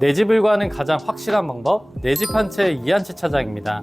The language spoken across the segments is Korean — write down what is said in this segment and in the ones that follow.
내 집을 구하는 가장 확실한 방법 내 집 한 채 이한채 차장입니다.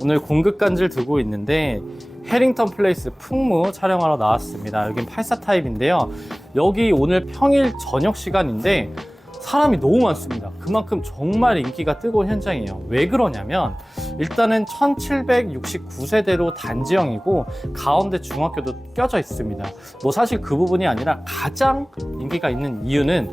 오늘 공급 간지를 두고 있는데 해링턴 플레이스 풍무 촬영하러 나왔습니다. 여긴 84 타입인데요. 여기 오늘 평일 저녁 시간인데 사람이 너무 많습니다. 그만큼 정말 인기가 뜨거운 현장이에요. 왜 그러냐면 일단은 1769세대로 단지형이고 가운데 중학교도 껴져 있습니다. 뭐 사실 그 부분이 아니라 가장 인기가 있는 이유는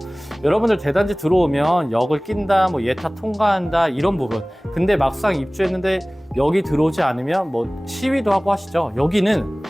여러분들 대단지 들어오면 역을 낀다, 뭐 예타 통과한다 이런 부분. 근데 막상 입주했는데 여기 들어오지 않으면 뭐 시위도 하고 하시죠. 여기는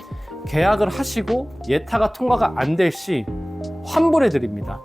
계약을 하시고 예타가 통과가 안 될 시 환불해 드립니다.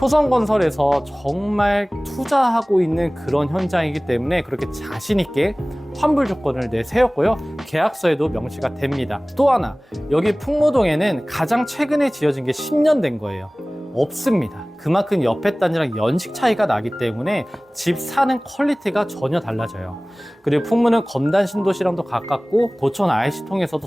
효성건설에서 정말 투자하고 있는 그런 현장이기 때문에 그렇게 자신 있게 환불 조건을 내세웠고요. 계약서에도 명시가 됩니다. 또 하나, 여기 풍무동에는 가장 최근에 지어진 게 10년 된 거예요. 없습니다. 그만큼 옆에 단지랑 연식 차이가 나기 때문에 집 사는 퀄리티가 전혀 달라져요. 그리고 풍무는 검단 신도시랑도 가깝고 도천 IC 통해서도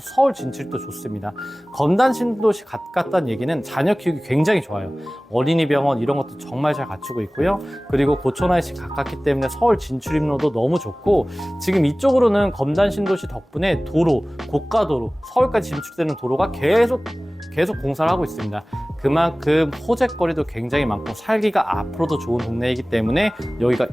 서울 진출도 좋습니다. 검단 신도시 가깝다는 얘기는 자녀 키우기 굉장히 좋아요. 어린이 병원 이런 것도 정말 잘 갖추고 있고요. 그리고 고촌 IC 가깝기 때문에 서울 진출 입로도 너무 좋고 지금 이쪽으로는 검단 신도시 덕분에 도로, 고가도로, 서울까지 진출되는 도로가 계속 계속 공사를 하고 있습니다. 그만큼 호재거리도 굉장히 많고 살기가 앞으로도 좋은 동네이기 때문에 여기가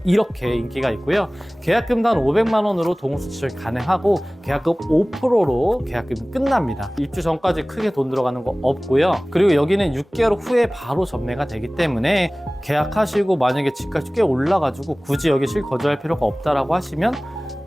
이렇게 인기가 있고요. 계약금 단 500만 원으로 동호수 지정이 가능하고 계약금 5%로 계약금이 끝납니다. 입주 전까지 크게 돈 들어가는 거 없고요. 그리고 여기는 6개월 후에 바로 전매가 되기 때문에 계약하시고 만약에 집값이 꽤 올라가지고 굳이 여기 실거주할 필요가 없다라고 하시면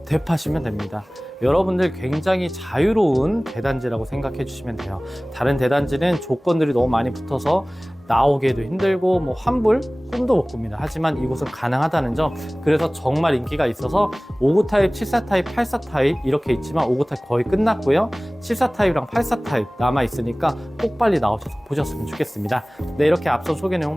대파시면 됩니다. 여러분들 굉장히 자유로운 대단지라고 생각해 주시면 돼요. 다른 대단지는 조건들이 너무 많이 붙어서 나오기에도 힘들고 뭐 환불 꿈도 못 꿉니다. 하지만 이곳은 가능하다는 점. 그래서 정말 인기가 있어서 59 타입, 74 타입, 84 타입 이렇게 있지만 59 타입 거의 끝났고요. 74 타입이랑 84 타입 남아 있으니까 꼭 빨리 나오셔서 보셨으면 좋겠습니다. 네, 이렇게 앞서 소개 내용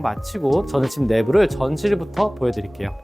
마치고 저는 집 내부를 전실부터 보여드릴게요.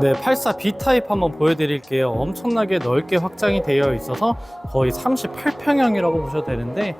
네, 84B 타입 한번 보여드릴게요. 엄청나게 넓게 확장이 되어 있어서 거의 38평형이라고 보셔도 되는데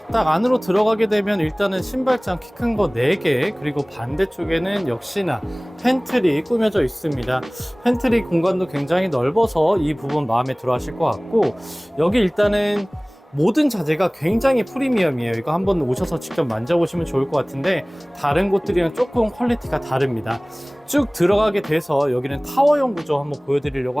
딱 안으로 들어가게 되면 일단은 신발장 키 큰 거 4개 그리고 반대쪽에는 역시나 팬트리 꾸며져 있습니다. 팬트리 공간도 굉장히 넓어서 이 부분 마음에 들어 하실 것 같고 여기 일단은 모든 자재가 굉장히 프리미엄이에요. 이거 한번 오셔서 직접 만져보시면 좋을 것 같은데 다른 곳들이랑 조금 퀄리티가 다릅니다. 쭉 들어가게 돼서 여기는 타워형 구조 한번 보여드리려고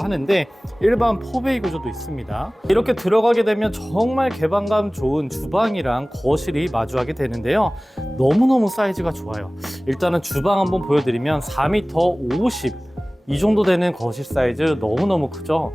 하는데 일반 포베이 구조도 있습니다. 이렇게 들어가게 되면 정말 개방감 좋은 주방이랑 거실이 마주하게 되는데요. 너무너무 사이즈가 좋아요. 일단은 주방 한번 보여드리면 4m 50. 이 정도 되는 거실 사이즈 너무너무 크죠.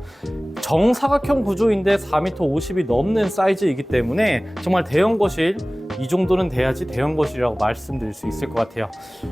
정사각형 구조인데 4m 50이 넘는 사이즈이기 때문에 정말 대형 거실 이 정도는 돼야지 대형 거실이라고 말씀드릴 수 있을 것 같아요.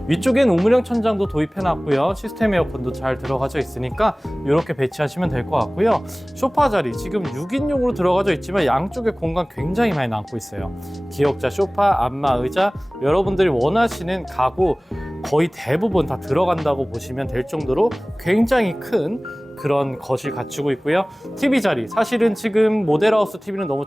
위쪽엔 우물형 천장도 도입해 놨고요. 시스템 에어컨도 잘 들어가져 있으니까 이렇게 배치하시면 될 것 같고요. 소파 자리 지금 6인용으로 들어가져 있지만 양쪽에 공간 굉장히 많이 남고 있어요. 기역자 소파, 안마 의자 여러분들이 원하시는 가구 거의 대부분 다 들어간다고 보시면 될 정도로 굉장히 큰 그런 거실 갖추고 있고요. TV 자리 사실은 지금 모델하우스 TV는 너무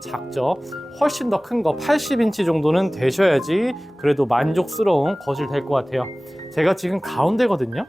작죠. 훨씬 더 큰 거 80인치 정도는 되셔야지 그래도 만족스러운 거실 될 것 같아요. 제가 지금 가운데거든요.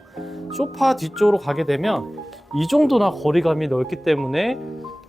소파 뒤쪽으로 가게 되면 이 정도나 거리감이 넓기 때문에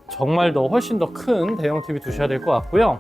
정말 더 훨씬 더 큰 대형 TV 두셔야 될 것 같고요.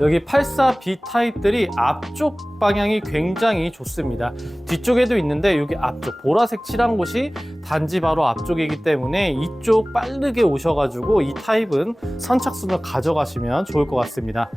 여기 84B 타입들이 앞쪽 방향이 굉장히 좋습니다. 뒤쪽에도 있는데 여기 앞쪽 보라색 칠한 곳이 단지 바로 앞쪽이기 때문에 이쪽 빠르게 오셔가지고 이 타입은 선착순을 가져가시면 좋을 것 같습니다.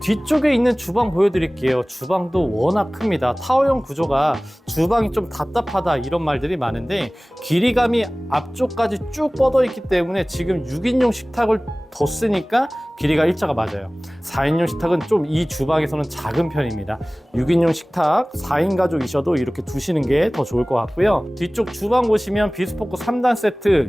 뒤쪽에 있는 주방 보여드릴게요. 주방도 워낙 큽니다. 타워형 구조가 주방이 좀 답답하다 이런 말들이 많은데 길이감이 앞쪽까지 쭉 뻗어 있기 때문에 지금 6인용 식탁을 더 쓰니까 길이가 일자가 맞아요. 4인용 식탁은 좀 이 주방에서는 작은 편입니다. 6인용 식탁 4인 가족이셔도 이렇게 두시는 게 더 좋을 것 같고요. 뒤쪽 주방 보시면 비스포크 3단 세트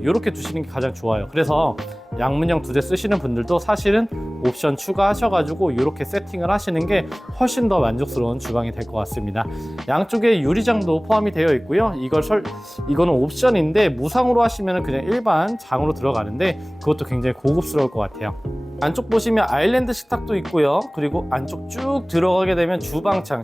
이렇게 두시는 게 가장 좋아요. 그래서 양문형 두 대 쓰시는 분들도 사실은 옵션 추가하셔가지고 이렇게 세팅을 하시는 게 훨씬 더 만족스러운 주방이 될 것 같습니다. 양쪽에 유리장도 포함이 되어 있고요. 이걸 설, 이거는 옵션인데 무상으로 하시면 그냥 일반 장으로 들어가는데 그것도 굉장히 고급스러울 것 같아요. 안쪽 보시면 아일랜드 식탁도 있고요. 그리고 안쪽 쭉 들어가게 되면 주방창,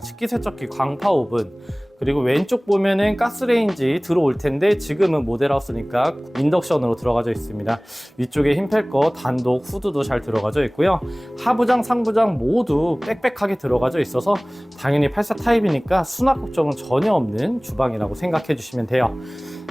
식기세척기, 광파 오븐, 그리고 왼쪽 보면은 가스레인지 들어올 텐데 지금은 모델하우스니까 인덕션으로 들어가져 있습니다. 위쪽에 힘펠 거 단독 후드도 잘 들어가져 있고요. 하부장, 상부장 모두 빽빽하게 들어가져 있어서 당연히 84 타입이니까 수납 걱정은 전혀 없는 주방이라고 생각해 주시면 돼요.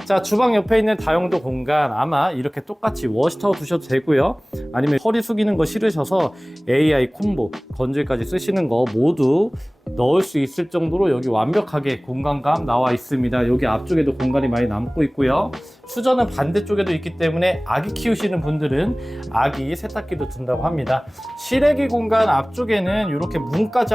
자, 주방 옆에 있는 다용도 공간 아마 이렇게 똑같이 워시타워 두셔도 되고요. 아니면 허리 숙이는 거 싫으셔서 AI 콤보, 건조기까지 쓰시는 거 모두 넣을 수 있을 정도로 여기 완벽하게 공간감 나와 있습니다. 여기 앞쪽에도 공간이 많이 남고 있고요. 수저는 반대쪽에도 있기 때문에 아기 키우시는 분들은 아기 세탁기도 둔다고 합니다. 실외기 공간 앞쪽에는 이렇게 문까지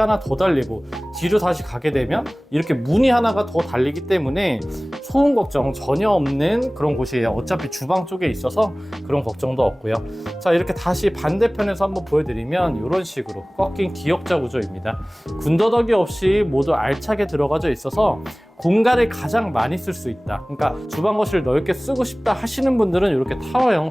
하나 더 달리고 뒤로 다시 가게 되면 이렇게 문이 하나가 더 달리기 때문에 소음 걱정 전혀 없는 그런 곳이에요. 어차피 주방 쪽에 있어서 그런 걱정도 없고요. 자 이렇게 다시 반대편에서 한번 보여드리면 이런 식으로 꺾인 기역자 구조입니다. 군더더기 없이 모두 알차게 들어가져 있어서 공간을 가장 많이 쓸 수 있다. 그러니까 주방 거실 넓게 쓰고 싶다 하시는 분들은 이렇게 타워형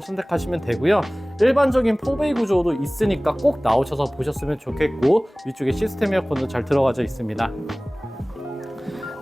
선택하시면 되고요. 일반적인 포베이 구조도 있으니까 꼭 나오셔서 보셨으면 좋겠고 위쪽에 시스템 에어컨도 잘 들어가져 있습니다.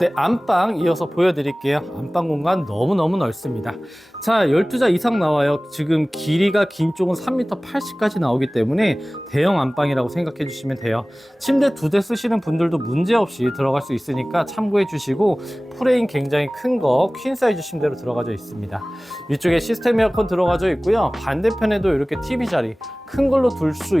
네, 안방 이어서 보여드릴게요. 안방 공간 너무너무 넓습니다. 자, 12자 이상 나와요. 지금 길이가 긴 쪽은 3m 80까지 나오기 때문에 대형 안방이라고 생각해 주시면 돼요. 침대 두 대 쓰시는 분들도 문제없이 들어갈 수 있으니까 참고해 주시고 프레임 굉장히 큰 거 퀸 사이즈 침대로 들어가져 있습니다. 위쪽에 시스템 에어컨 들어가져 있고요. 반대편에도 이렇게 TV 자리 큰 걸로 둘 수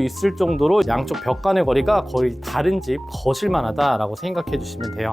있을 정도로 양쪽 벽 간의 거리가 거의 다른 집 거실만 하다라고 생각해 주시면 돼요.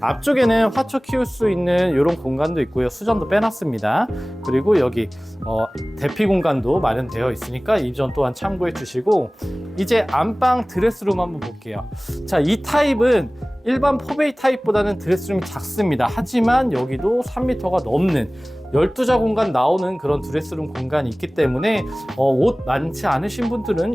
앞쪽에는 화초 키울 수 있는 이런 공간도 있고요. 수전도 빼놨습니다. 그리고 여기 어, 대피 공간도 마련되어 있으니까 이 점 또한 참고해 주시고 이제 안방 드레스룸 한번 볼게요. 자, 이 타입은 일반 포베이 타입보다는 드레스룸이 작습니다. 하지만 여기도 3m가 넘는 12자 공간 나오는 그런 드레스룸 공간이 있기 때문에 어, 옷 많지 않으신 분들은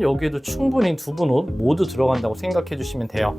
여기에도 충분히 두 분 옷 모두 들어간다고 생각해 주시면 돼요.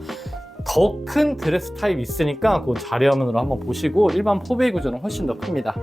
더 큰 드레스 타입 있으니까 그 자료화면으로 한번 보시고 일반 포베이 구조는 훨씬 더 큽니다.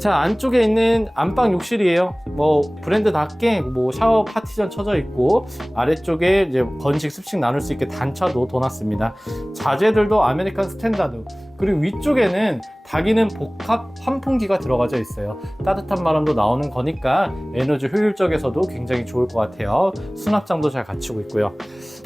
자 안쪽에 있는 안방 욕실이에요. 뭐 브랜드답게 뭐 샤워 파티션 쳐져 있고 아래쪽에 이제 건식 습식 나눌 수 있게 단차도 둬놨습니다. 자재들도 아메리칸 스탠다드 그리고 위쪽에는 다기는 복합 환풍기가 들어가져 있어요. 따뜻한 바람도 나오는 거니까 에너지 효율적에서도 굉장히 좋을 것 같아요. 수납장도 잘 갖추고 있고요.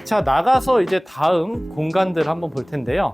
자 나가서 이제 다음 공간들 한번 볼 텐데요.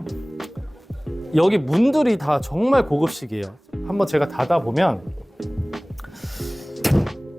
여기 문들이 다 정말 고급식이에요. 한번 제가 닫아 보면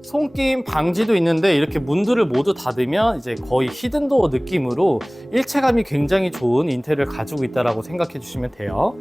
손김 방지도 있는데 이렇게 문들을 모두 닫으면 이제 거의 히든도어 느낌으로 일체감이 굉장히 좋은 인테리어를 가지고 있다고 생각해 주시면 돼요.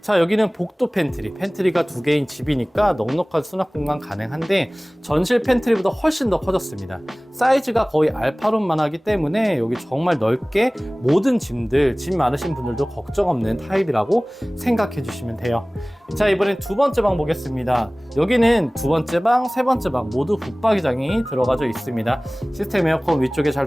자 여기는 복도 팬트리 팬트리가 두 개인 집이니까 넉넉한 수납 공간 가능한데 전실 팬트리보다 훨씬 더 커졌습니다 사이즈가 거의 알파룸만 하기 때문에 여기 정말 넓게 모든 짐들 짐 많으신 분들도 걱정 없는 타입이라고 생각해 주시면 돼요. 자 이번엔 두 번째 방 보겠습니다. 여기는 두 번째 방, 세 번째 방 모두 붙박이장이 들어가져 있습니다. 시스템 에어컨 위쪽에 잘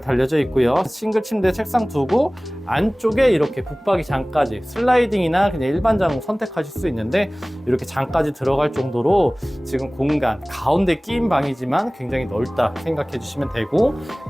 달려져 있고요. 싱글 침대 책상 두고 안쪽에 이렇게 붙박이장까지 슬라이딩이나 그냥 일반 장 선택하실 수 있는데 이렇게 장까지 들어갈 정도로 지금 공간 가운데 끼인 방이지만 굉장히 넓다 생각해 주시면 되고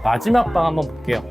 마지막 방 한번 볼게요.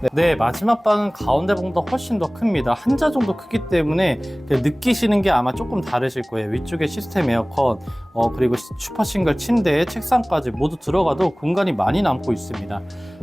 네, 네, 마지막 방은 가운데 방보다 훨씬 더 큽니다. 한자 정도 크기 때문에 그냥 느끼시는 게 아마 조금 다르실 거예요. 위쪽에 시스템 에어컨, 어, 그리고 슈퍼 싱글 침대, 책상까지 모두 들어가도 공간이 많이 남고 있습니다.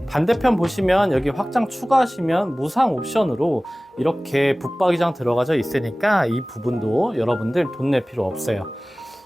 반대편 보시면 여기 확장 추가하시면 무상 옵션으로 이렇게 붙박이장 들어가져 있으니까 이 부분도 여러분들 돈 낼 필요 없어요.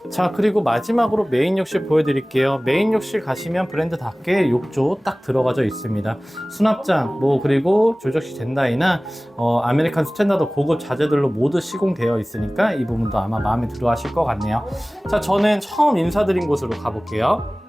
자 그리고 마지막으로 메인 욕실 보여드릴게요. 메인 욕실 가시면 브랜드답게 욕조 딱 들어가져 있습니다. 수납장 뭐 그리고 조적식 젠다이나 어, 아메리칸 스탠다드 고급 자재들로 모두 시공되어 있으니까 이 부분도 아마 마음에 들어 하실 것 같네요. 자 저는 처음 인사드린 곳으로 가볼게요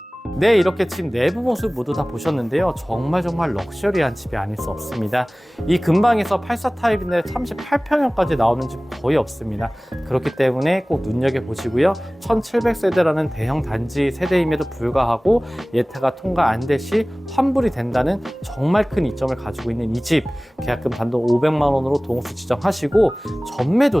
네, 이렇게 집 내부 모습 모두 다 보셨는데요. 정말 정말 럭셔리한 집이 아닐 수 없습니다. 이 근방에서 84 타입인데 38평형까지 나오는 집 거의 없습니다. 그렇기 때문에 꼭 눈여겨보시고요. 1700세대라는 대형 단지 세대임에도 불구하고 예타가 통과 안 될 시 환불이 된다는 정말 큰 이점을 가지고 있는 이 집. 계약금 단돈 500만 원으로 동수 지정하시고 전매도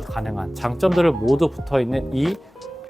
가능한 장점들을 모두 붙어 있는 이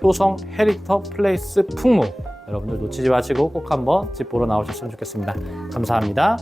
효성 헤리터 플레이스 풍무 여러분들 놓치지 마시고 꼭 한번 집 보러 나오셨으면 좋겠습니다. 감사합니다.